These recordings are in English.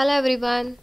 Hello everyone.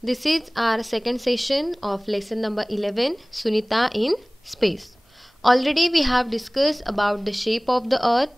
This is our second session of lesson number 11 Sunita in space. Already we have discussed about the shape of the earth,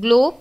globe.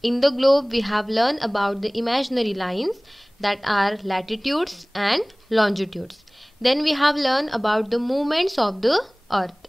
In the globe we have learned about the imaginary lines that are latitudes and longitudes. Then we have learned about the movements of the earth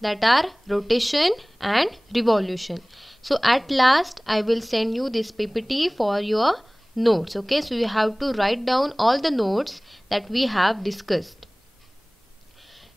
that are rotation and revolution. So at last I will send you this PPT for your notes okay? So you have to write down all the notes that we have discussed.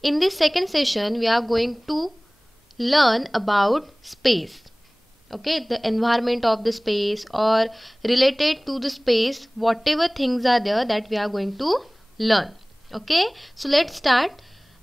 In this second session we are going to learn about space okay? The environment of the space or related to the space whatever things are there that we are going to learn okay? So let's start.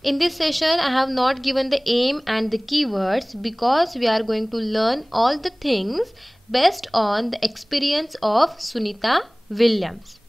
In this session I have not given the aim and the keywords because we are going to learn all the things based on the experience of Sunita Williams.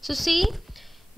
So see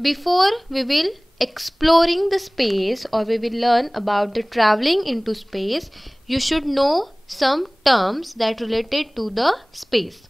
before we will exploring the space or we will learn about the traveling into space you should know some terms that related to the space.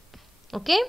Okay?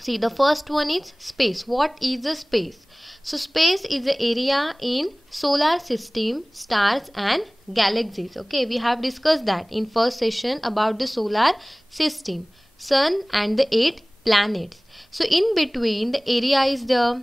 See the first one is space. What is the space so space is the area in solar system, stars and galaxies. Okay, we have discussed that in first session about the solar system, sun and the eight planets. So in between the area is the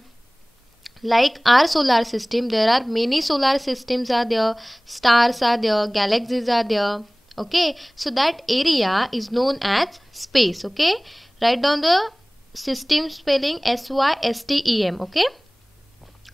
like our solar system there are many solar systems are there stars are there galaxies are there okay so that area is known as space okay write down the system spelling s y s t e m okay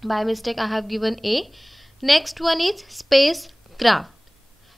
by mistake I have given A. Next one is spacecraft.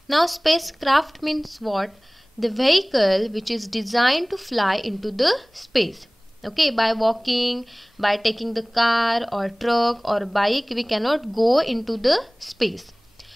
Now spacecraft means what? The vehicle which is designed to fly into the space. Okay, by walking, by taking the car or truck or bike, we cannot go into the space.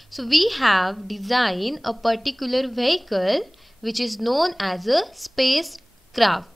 So we have designed a particular vehicle which is known as a spacecraft.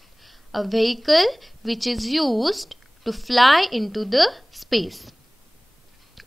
A vehicle which is used to fly into the space.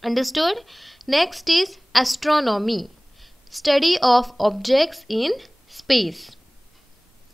Understood? Next is astronomy. Study of objects in space.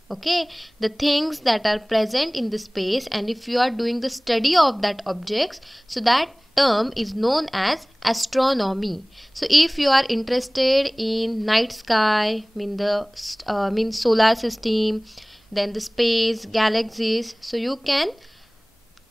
Okay, the things that are present in the space and if you are doing the study of that objects, so that term is known as astronomy. So if you are interested in night sky, mean the uh, mean solar system, then the space, galaxies, so you can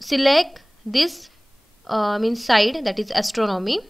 select this uh, means side that is astronomy.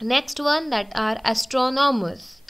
Next one that are astronomers.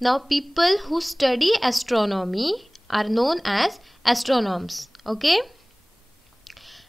Now people who study astronomy are known as astronomers okay?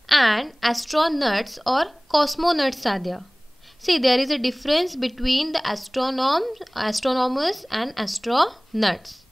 And astronauts or cosmonauts are there. See there is a difference between the astronomers astronomers and astronauts.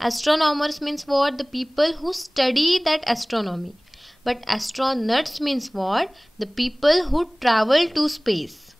Astronomers means what? The people who study that astronomy but astronauts means what? The people who travel to space.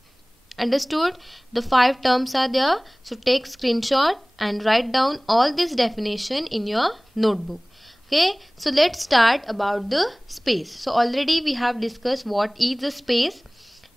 Understood? The five terms are there. So take screenshot and write down all this definition in your notebook. Okay. So let's start about the space. So already we have discussed what is the space.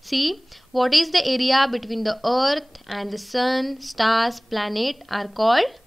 See what is the area between the earth and the sun, stars, planet are called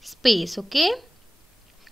space. Okay.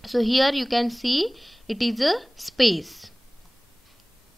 So here you can see it is a space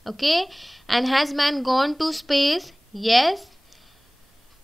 okay? And has man gone to space? Yes.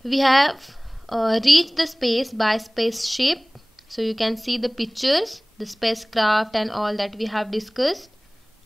We have uh, reached the space by spaceship. So you can see the pictures the spacecraft and all that we have discussed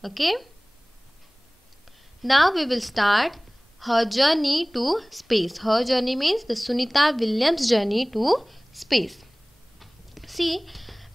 okay? Now we will start her journey to space. Her journey means the sunita williams journey to space. See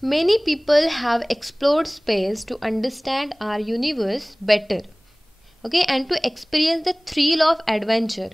many people have explored space to understand our universe better okay and to experience the thrill of adventure.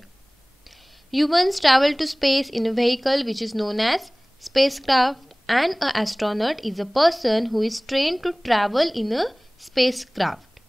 Humans travel to space in a vehicle which is known as spacecraft and an astronaut is a person who is trained to travel in a spacecraft.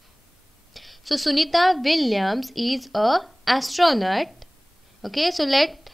So sunita williams is a astronaut. Okay so let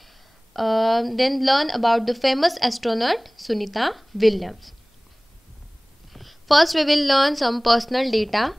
uh, then learn about the famous astronaut sunita williams. First we will learn some personal data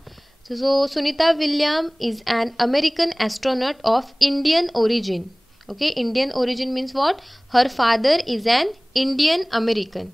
so, so Sunita William is an American astronaut of Indian origin. Okay, Indian origin means what? Her father is an Indian American.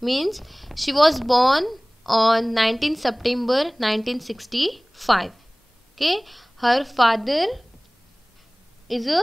Means she was born on 19 September 1965. okay her father is a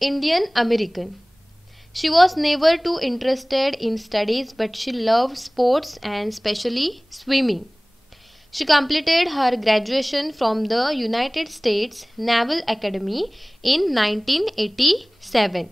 indian american she was never too interested in studies but she loved sports and especially swimming she completed her graduation from the united states naval academy in 1987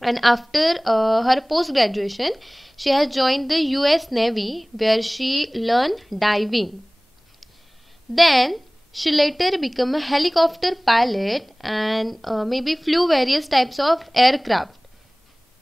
and after uh, her post graduation she has joined the US Navy where she learned diving then she later became a helicopter pilot and uh, maybe flew various types of aircraft.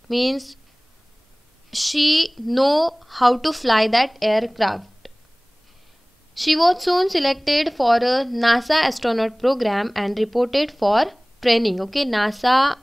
Means she know how to fly that aircraft. She was soon selected for a NASA astronaut program and reported for training. Okay, NASA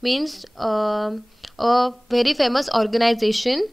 means uh, a very famous organization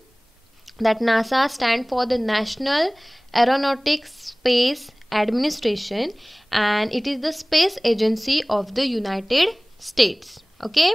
that NASA stand for the National Aeronautics Space administration and it is the space agency of the united states okay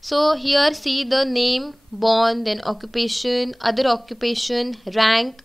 so here see the name born then occupation other occupation rank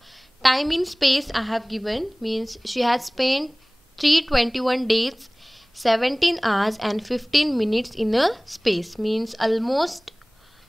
time in space i have given means she has spent 321 days 17 hours and 15 minutes in a space means almost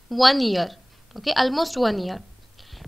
one year. Okay almost one year.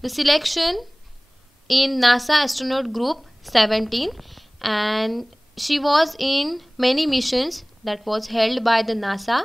The selection in nasa astronaut group 17 and she was in many missions that was held by the NASA.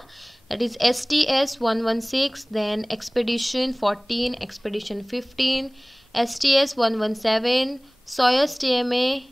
That is STS 116 then expedition 14 expedition 15 STS 117 Soyuz TMA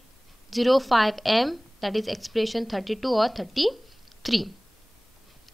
05M that is expedition 32 or 33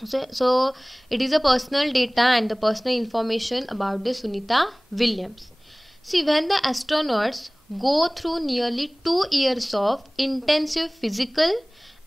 so, so it is a personal data and the personal information about the Sunita Williams see when the astronauts go through nearly two years of intensive physical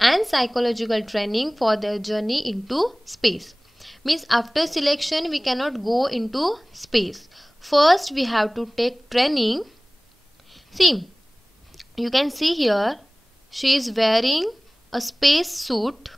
and psychological training for their journey into space. Means after selection we cannot go into space. First we have to take training. See, you can see here she is wearing a space suit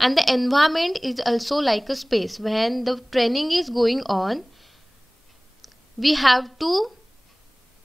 and the environment is also like a space. When the training is going on, we have to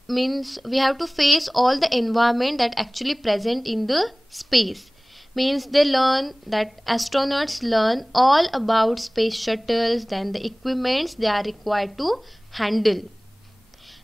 means we have to face all the environment that actually present in the space means they learn that astronauts learn all about space shuttles then the equipments they are required to handle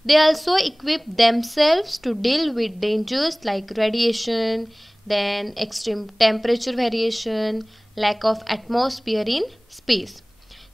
they also equip themselves to deal with dangers like radiation then extreme temperature variation lack of atmosphere in space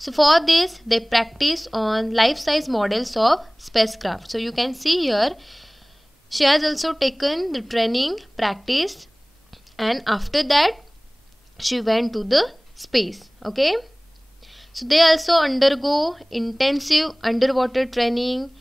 so for this they practice on life-size models of spacecraft. So you can see here she has also taken the training practice and after that she went to the space. Okay. So they also undergo intensive underwater training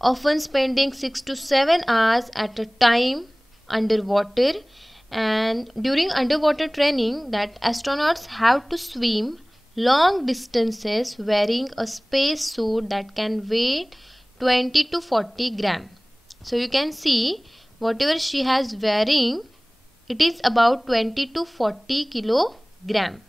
often spending 6 to 7 hours at a time underwater and during underwater training that astronauts have to swim long distances wearing a space suit that can weigh 20 to 40 gram so you can see whatever she has wearing it is about 20 to 40 kilogram.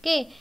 Okay.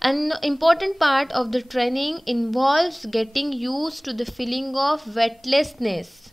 An important part of the training involves getting used to the feeling of weightlessness.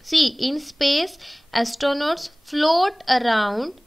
See in space astronauts float around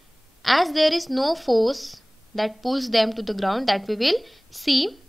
as there is no force that pulls them to the ground that we will see.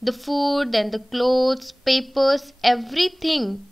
The food then the clothes papers everything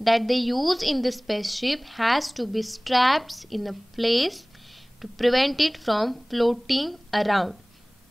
that they use in the spaceship has to be strapped in a place to prevent it from floating around.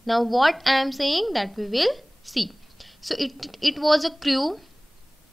Now what i am saying that we will see. So it it was a crew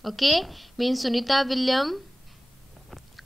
okay? Means sunita william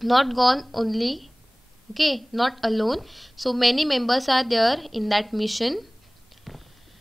not gone only okay? Not alone. So many members are there in that mission.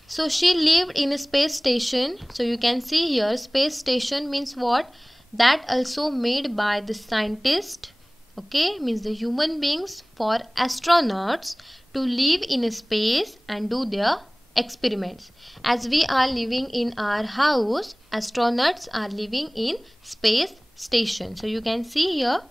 So she lived in a space station. So you can see here space station means what that also made by the scientist okay means the human beings for astronauts to live in space and do their experiments. As we are living in our house astronauts are living in space station. So you can see here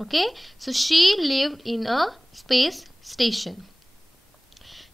okay so she lived in a space station.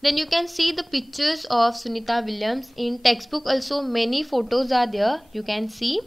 Then you can see the pictures of Sunita Williams in textbook. Also many photos are there you can see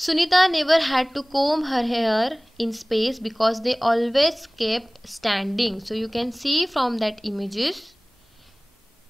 Sunita never had to comb her hair in space because they always kept standing. So you can see from that images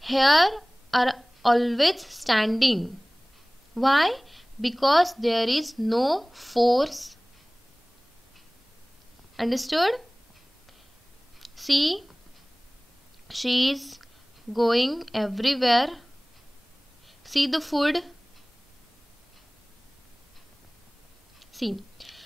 hair are always standing. Why? Because there is no force. Understood? See, she is going everywhere. See the food. See.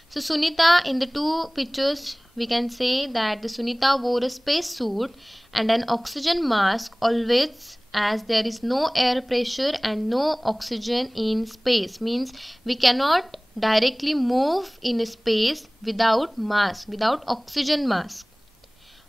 So Sunita in the two pictures we can say that the Sunita wore a space suit and an oxygen mask always as there is no air pressure and no oxygen in space. Means we cannot directly move in space without mask without oxygen mask.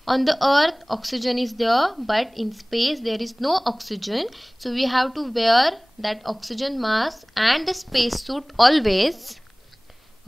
On the earth oxygen is there but in space there is no oxygen. So we have to wear that oxygen mask and the space suit always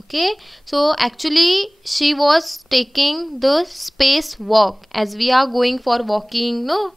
okay? So actually she was taking the space walk as we are going for walking no?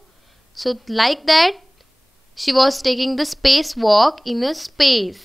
So like that she was taking the space walk in a space.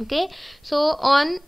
Okay? So on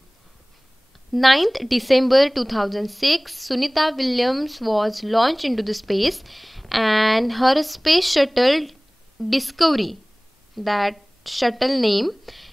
9th December 2006 Sunita Williams was launched into the space and her space shuttle Discovery that shuttle name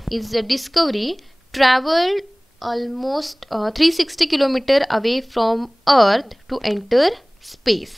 is a Discovery traveled almost uh, 360 kilometer away from earth to enter space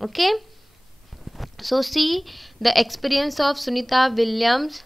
okay so see the experience of Sunita Williams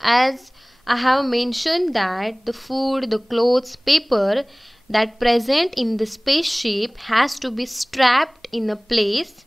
as I have mentioned that the food, the clothes, paper that present in the spaceship has to be strapped in a place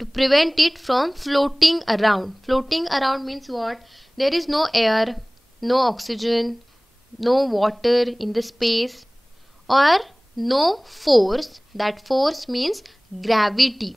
to prevent it from floating around. Floating around means what? There is no air, no oxygen, no water in the space or no force. That force means gravity.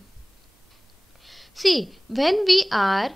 See, when we are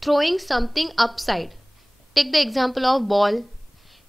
throwing something upside, take the example of ball.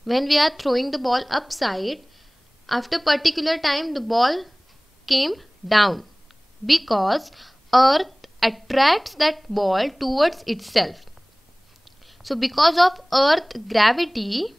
When we are throwing the ball upside, after particular time the ball came down because earth attracts that ball towards itself. So because of earth gravity,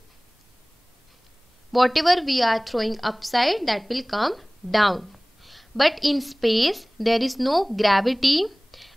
whatever we are throwing upside that will come down. But in space there is no gravity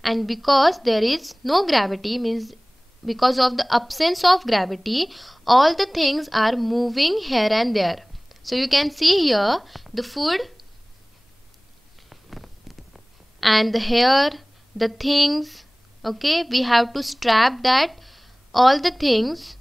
and because there is no gravity means because of the absence of gravity all the things are moving here and there so you can see here the food and the hair the things okay we have to strap that all the things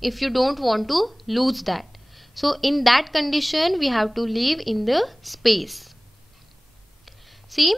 if you don't want to lose that. So in that condition we have to live in the space. See?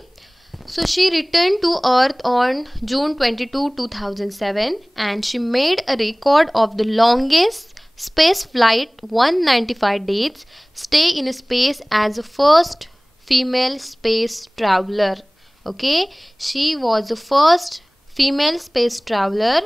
So she returned to Earth on June 22, 2007 and she made a record of the longest space flight 195 days stay in space as the first female space traveler. Okay, she was the first female space traveler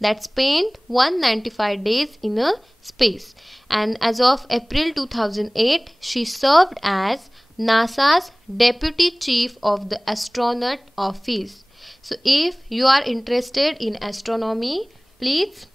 that spent 195 days in a space and as of April 2008 she served as NASA's Deputy Chief of the Astronaut Office. So if you are interested in astronomy, please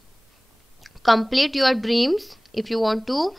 complete your dreams. If you want to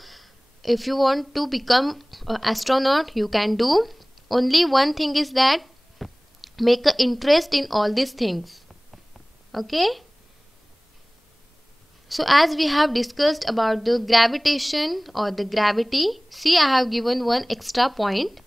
if you want to become an astronaut, you can do. Only one thing is that make an interest in all these things. Okay? So as we have discussed about the gravitation or the gravity, see I have given one extra point.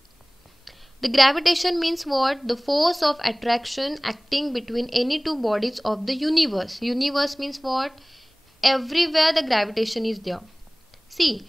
The gravitation means what? The force of attraction acting between any two bodies of the universe. Universe means what? Everywhere the gravitation is there. See,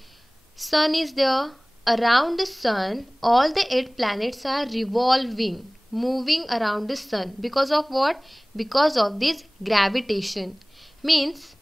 sun is there. Around the sun, all the eight planets are revolving, moving around the sun. Because of what? Because of this gravitation. Means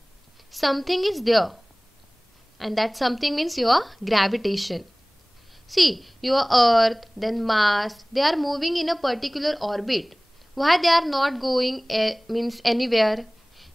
something is there and that something means your gravitation. See, your earth, then Mars, they are moving in a particular orbit. Why they are not going uh, means anywhere?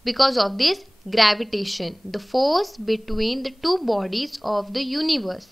Because of this gravitation, the force between the two bodies of the universe.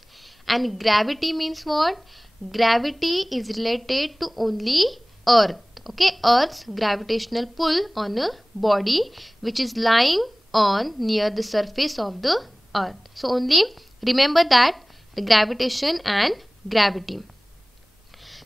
And gravity means what? Gravity is related to only earth. Okay, earth's gravitational pull on a body which is lying on near the surface of the earth. So only remember that the gravitation and gravity.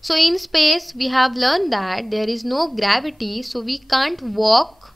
So in space we have learned that there is no gravity so we can't walk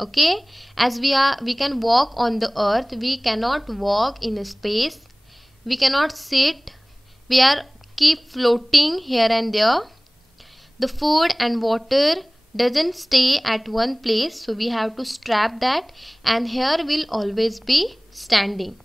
okay? As we are we can walk on the earth we cannot walk in space. We cannot sit. We are keep floating here and there. The food and water doesn't stay at one place so we have to strap that and here will always be standing.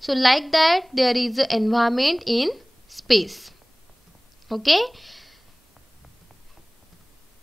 So like that there is an environment in space. Okay?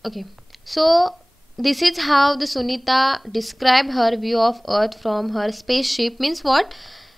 Okay. So this is how the Sunita described her view of earth from her spaceship. Means what?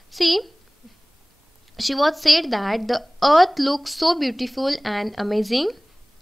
See she was said that the earth looks so beautiful and amazing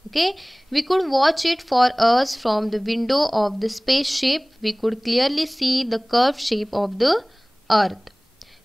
okay? We could watch it for us from the window of the spaceship. We could clearly see the curved shape of the earth.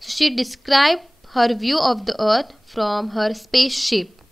So she described her view of the earth from her spaceship.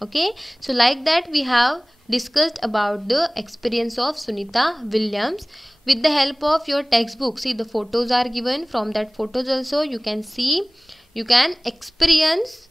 Okay? So like that we have discussed about the experience of Sunita Williams. With the help of your textbook see the photos are given. From that photos also you can see you can experience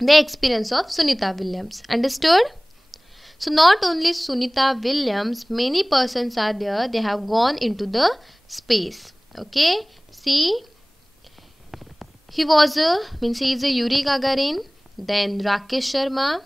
the experience of Sunita Williams understood so not only Sunita Williams many persons are there they have gone into the space okay see he was a means he is a Yuri Gagarin then Rakesh Sharma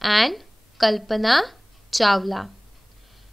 and Kalpana Chawla.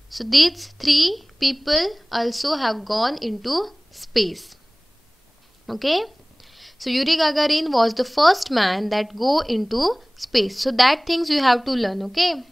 So these three people also have gone into space. Okay. So Yuri Gagarin was the first man that go into space. So that things you have to learn. Okay.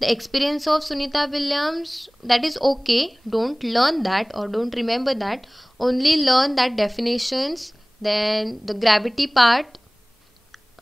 The experience of Sunita Williams that is okay. Don't learn that or don't remember that. Only learn that definitions. Then the gravity part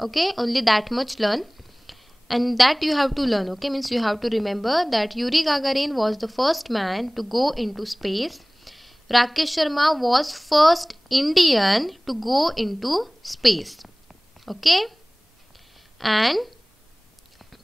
okay only that much learn and that you have to learn okay means you have to remember that Yuri Gagarin was the first man to go into space Rakesh Sharma was first Indian to go into space okay and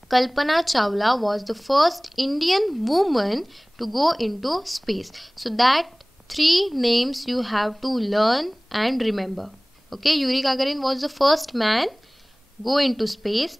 Kalpana Chawla was the first Indian woman to go into space so that three names you have to learn and remember okay Yuri Gagarin was the first man to go into space.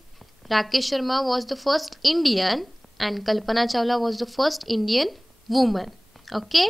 Rakesh Sharma was the first Indian and Kalpana Chawla was the first Indian woman. Okay.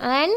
And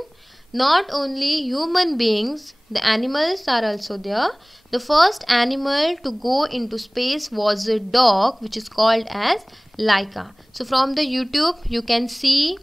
not only human beings, the animals are also there. The first animal to go into space was a dog which is called as Laika. So from the YouTube you can see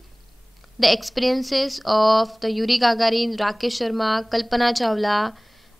the experiences of the Yuri Gagarin, Rakesh Sharma, Kalpana Chawla,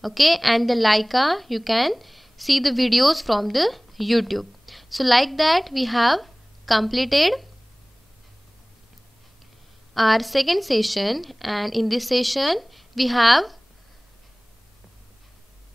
okay and the Laika you can see the videos from the YouTube so like that we have completed our second session and in this session we have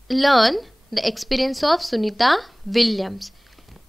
learned the experience of Sunita Williams.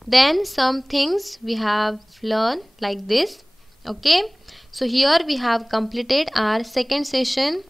Then some things we have learned like this okay? So here we have completed our second session.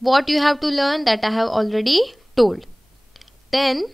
What you have to learn that I have already told. Then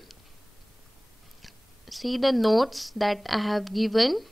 see the notes that I have given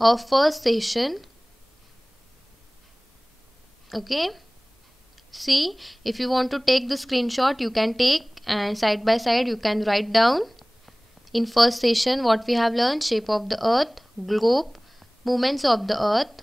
of first session okay? See if you want to take the screenshot you can take and side by side you can write down in first session what we have learned shape of the earth globe movements of the earth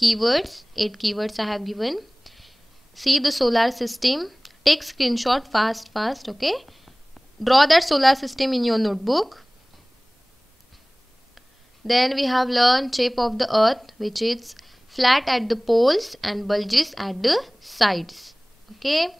keywords eight keywords I have given. See the solar system. Take screenshot fast fast okay? Draw that solar system in your notebook. Then we have learned shape of the earth which is flat at the poles and bulges at the sides okay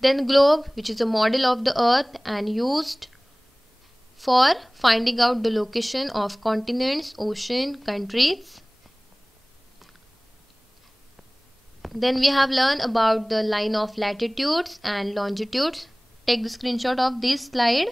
then globe which is a model of the earth and used for finding out the location of continents ocean countries Then we have learned about the line of latitudes and longitudes. Take the screenshot of this slide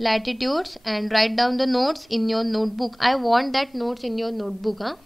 latitudes and write down the notes in your notebook. I want that notes in your notebook. Huh?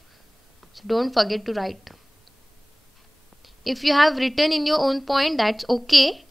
So don't forget to write. If you have written in your own point that's okay.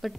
But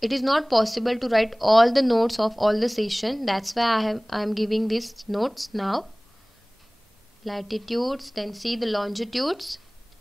it is not possible to write all the notes of all the session. That's why I have I am giving these notes now. latitudes then see the longitudes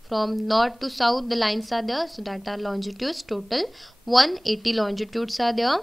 from north to south the lines are there so that are longitudes total 180 longitudes are there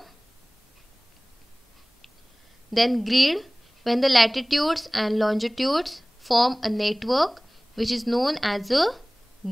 then grid when the latitudes and longitudes form a network which is known as a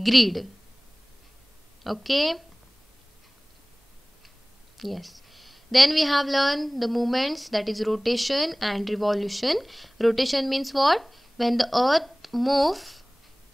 grid. Okay? Yes. Then we have learned the movements that is rotation and revolution. Rotation means what? When the earth move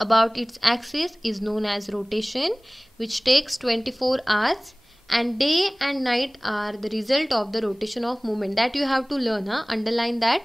about its axis is known as rotation which takes 24 hours and day and night are the result of the rotation of movement. That you have to learn huh? underline that.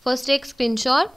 First take screenshot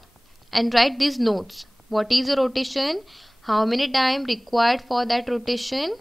and write these notes. What is a rotation? How many time required for that rotation?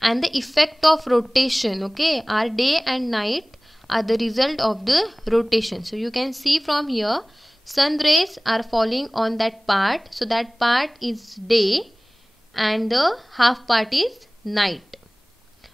And the effect of rotation okay? Our day and night are the result of the rotation. So you can see from here sun rays are falling on that part. So that part is day and the half part is night.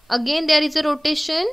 Again there is a rotation.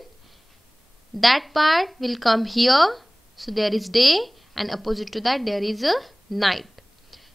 That part will come here. So there is day and opposite to that there is a night.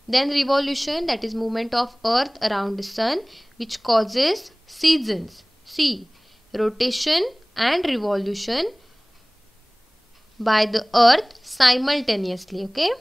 Then revolution that is movement of earth around the sun which causes seasons. See rotation and revolution by the earth simultaneously okay?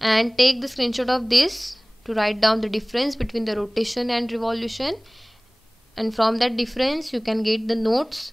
And take the screenshot of this to write down the difference between the rotation and revolution. And from that difference you can get the notes.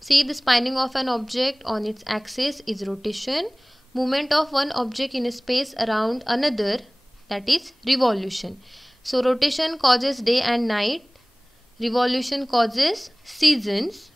See the spinning of an object on its axis is rotation movement of one object in a space around another that is revolution. So rotation causes day and night, revolution causes seasons.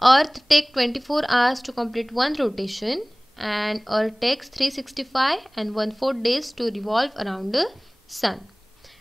Earth takes 24 hours to complete one rotation and Earth takes 365 and 1 4 days to revolve around the sun.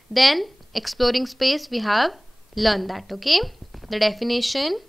Then exploring space we have learned that okay. The definition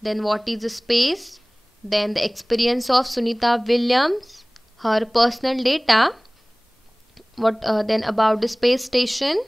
then what is the space then the experience of Sunita Williams, her personal data, what uh, then about the space station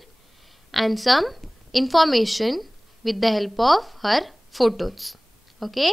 and some information with the help of her photos. Okay.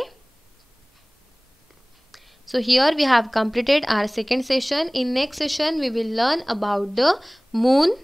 So here we have completed our second session. In next session we will learn about the moon,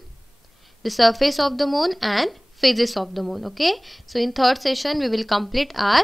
the surface of the moon and phases of the moon. Okay. So in third session we will complete our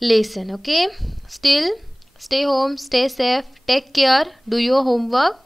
lesson okay? Still stay home stay safe take care do your homework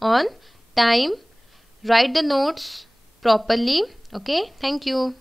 on time write the notes properly okay? Thank you